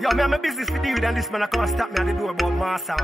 Yo, me have my business to deal with and this man I come and stop me at the door about master.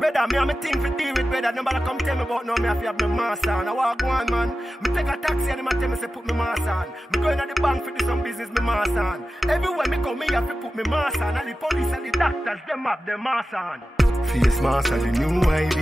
Brother, me have my thing to deal with, brother. Nobody come tell me about no, me have to have my master. I walk one man. Me take a taxi and the tell me say put me master on. Me going at the bank for do some business, me master on. Everywhere me go, me have to put me master on. And the police and the doctors, them have them master on. Face master, the new ID.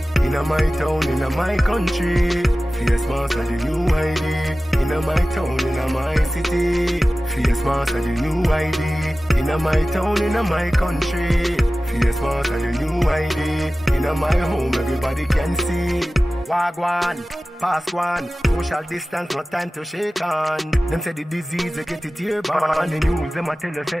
In a my town, in a my country. Face master, the new ID. In a my town, in a my city. Face master, the new ID. In my town, in my country. Face master, the new ID. In my home, everybody can see. Wagwan, pass one, social distance, no time to shake on. Them say the disease, they get it here, but the news, them a tell you, say,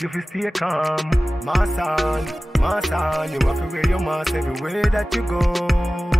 you fi stay calm. My son, my son, you have to wear your mask everywhere that you go.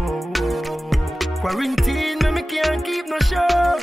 Quarantine, me, me can't keep no show.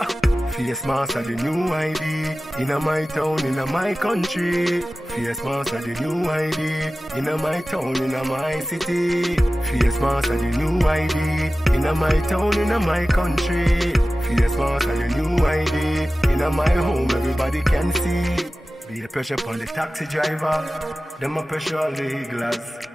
Face mask of the new ID In a my town, in a my country. Face mask of the new ID In a my town, in a my city. Face mask of the new ID In a my town, in a my country. Face mask of the new ID In a my home, everybody can see. Be a pressure upon the taxi driver. Them a pressure all the higglers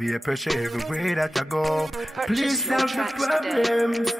Be a pressure everywhere that I go Please solve the problems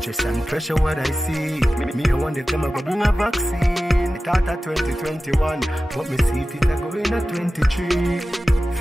Stress and pressure what I see. Me, I want if them go bring a vaccine. It out at 2021, but me see it a go in at 23.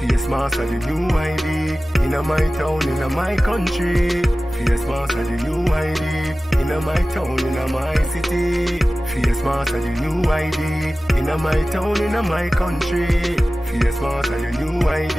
Face mask of the new ID. In a my town, in a my country. Face mask of the new ID. In a my town, in a my city. Face mask of the new ID. In a my town, in a my country. Face mask of the new ID.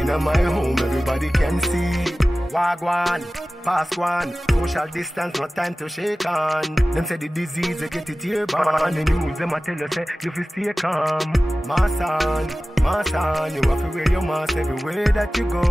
In my home, everybody can see. Wagwan, pass one, social distance, no time to shake on. Them say the disease, they get it here, but on the news, them a tell you, say, you fi stay calm. My son, my son, you have to wear your mask everywhere that you go.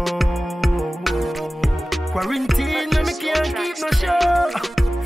Quarantine, let me can't keep no show.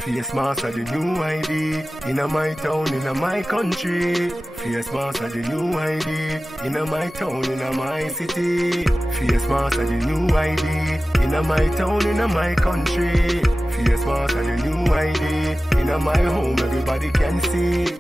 Face mask the new ID In a my town, in a my country Face mask the new ID In a my town, in a my city Face mask the new ID In a my town, in a my country Face mask the new ID In a my home, everybody can see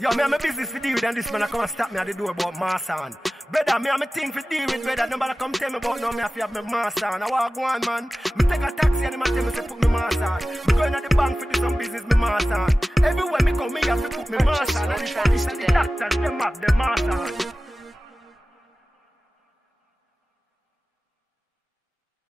Yo, me have my business to deal with and this man I come and stop me at the door about mask on. Brother, me have my thing to deal with, brother. Nobody come tell me about no, me to have my mask on. I walk one man. Me take a taxi and the man tell me say put me mask on. Me going at the bank for do some business, me mask on. Everywhere me go, me have to put me mask on. And the police and the doctors, them have the mask on.